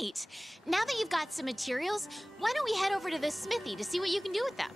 right. Now that you've got some materials, why don't we head over to the smithy to see what you can do with them?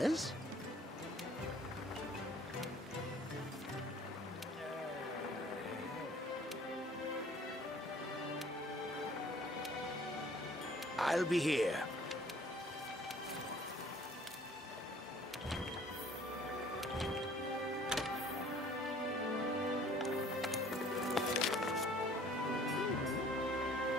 Yes? I'll be here.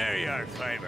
There you are, Fiber.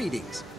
Greetings.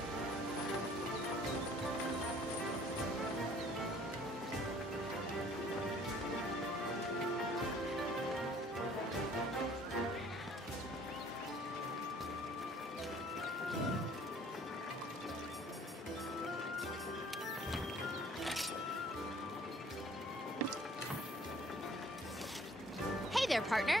There, partner.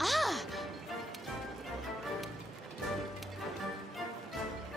Ah!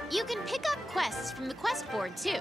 You can pick up quests from the quest board, too.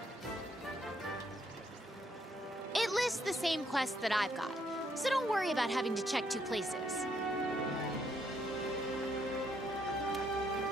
It lists the same quests that I've got, so don't worry about having to check two places.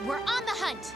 We're on the hunt.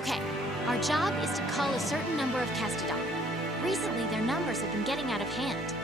Okay, our job is to cull a certain number of Kestodon. Recently, their numbers have been getting out of hand.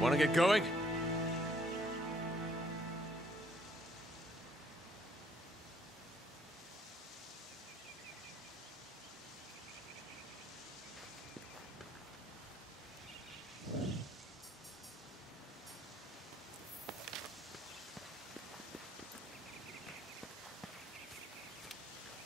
Want to get going?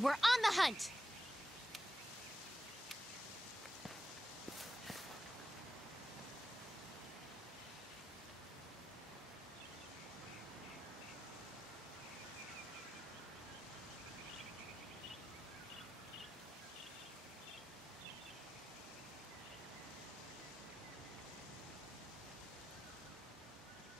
We're on the hunt.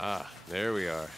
Ah, there we are.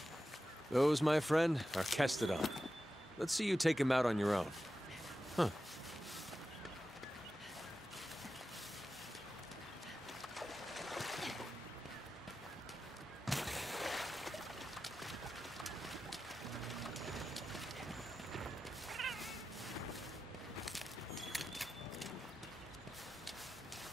Those, my friend, are Kestodon. Let's see you take him out on your own.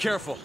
Careful.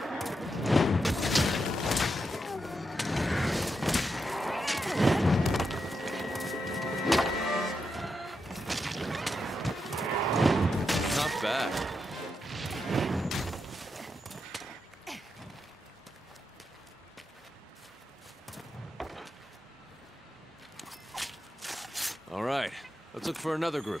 Look for another group.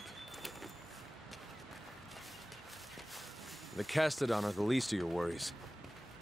The Kestodon are the least of your worries.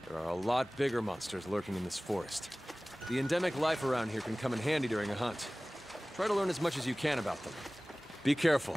There are a lot bigger monsters lurking in this forest. The endemic life around here can come in handy during a hunt. Try to learn as much as you can about them. Be careful.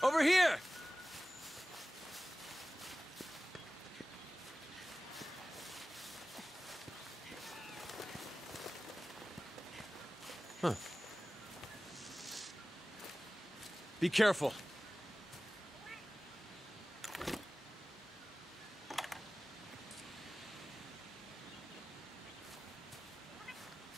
Over here! Huh. Be careful.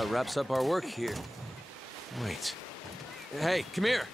About wraps up our work here. Wait. Hey, come here.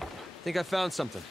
I Think I found something.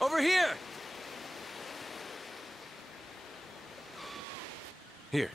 Over here! Here.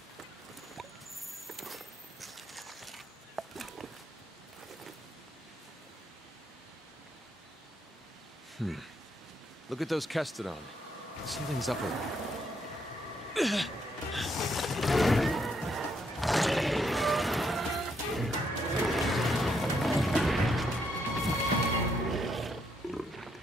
Hmm. Look at those Kestodon. Something's up with.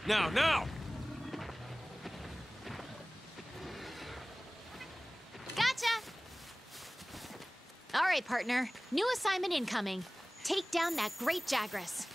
Now, now! Gotcha! All right, partner. New assignment incoming. Take down that Great Jagras.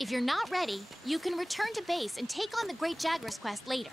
If you're not ready, you can return to base and take on the Great Jagras quest later.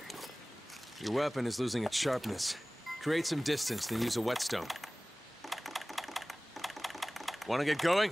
Your weapon is losing its sharpness. Create some distance, then use a whetstone. Want to get going?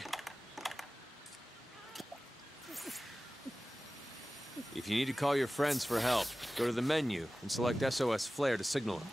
If you need to call your friends for help, go to the menu and select SOS Flare to signal them.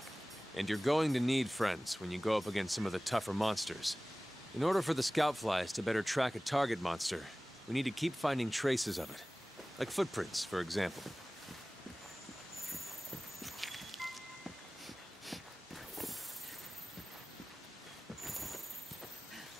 And you're going to need friends when you go up against some of the tougher monsters. In order for the scout flies to better track a target monster, we need to keep finding traces of it. Like footprints, for example.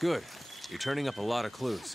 Good. You're turning up a lot of clues.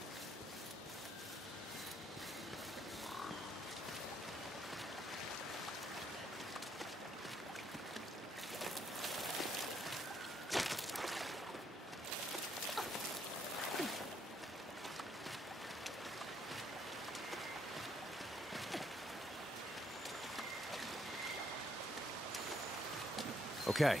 Okay.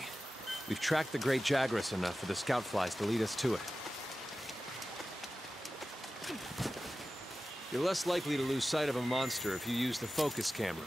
We've tracked the Great Jagras enough for the scout flies to lead us to it. You're less likely to lose sight of a monster if you use the focus camera.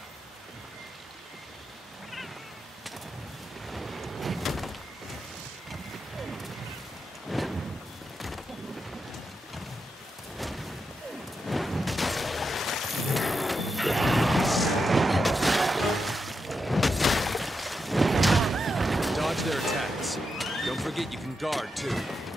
Guard, too.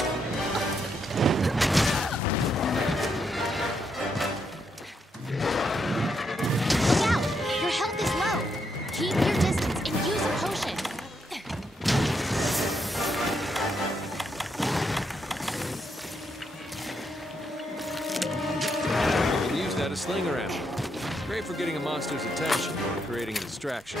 Monster's attention or creating a distraction.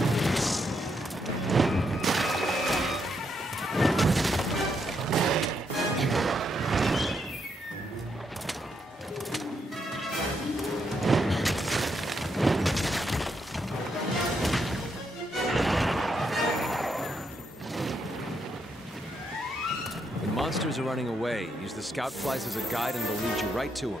Monsters are running away, use the scout flies as a guide and they'll lead you right to them.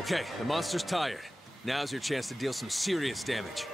Okay, the monster's tired. Now's your chance to deal some serious damage.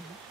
Mm-hmm.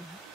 Mm-hmm.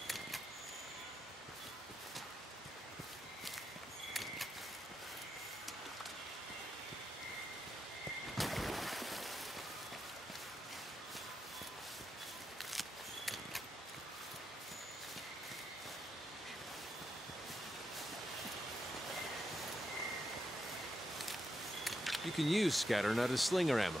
You can use Scatter Nut as slinger ammo.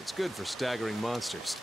It's good for staggering monsters.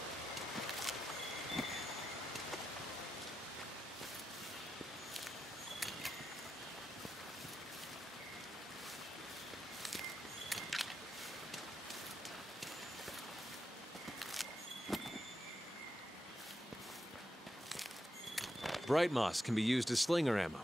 Bright Moss can be used as slinger ammo.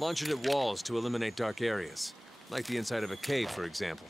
Launch it at walls to eliminate dark areas, like the inside of a cave, for example.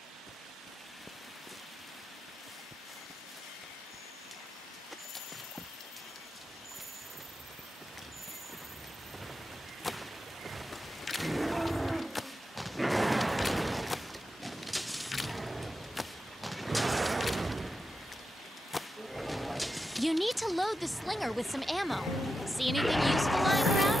To load the slinger with some ammo. See anything useful lying around?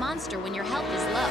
Monster when your health is low.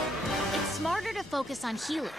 It's smarter to focus on healing.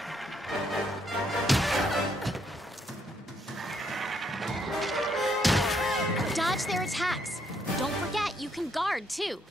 Dodge their attacks. Don't forget, you can guard too.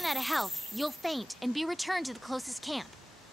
Run out of health, you'll faint and be returned to the closest camp.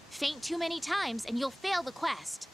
Faint too many times and you'll fail the quest.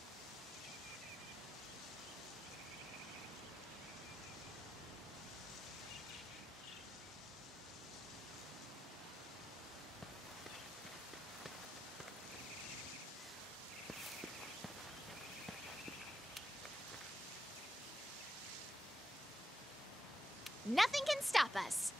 Nothing can stop us.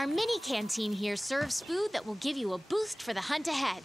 Our mini canteen here serves food that will give you a boost for the hunt ahead.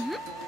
Mm-hmm.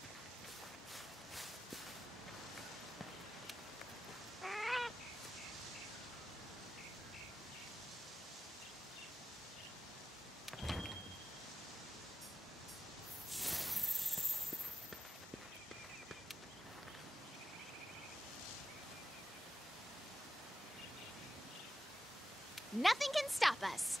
Nothing can stop us.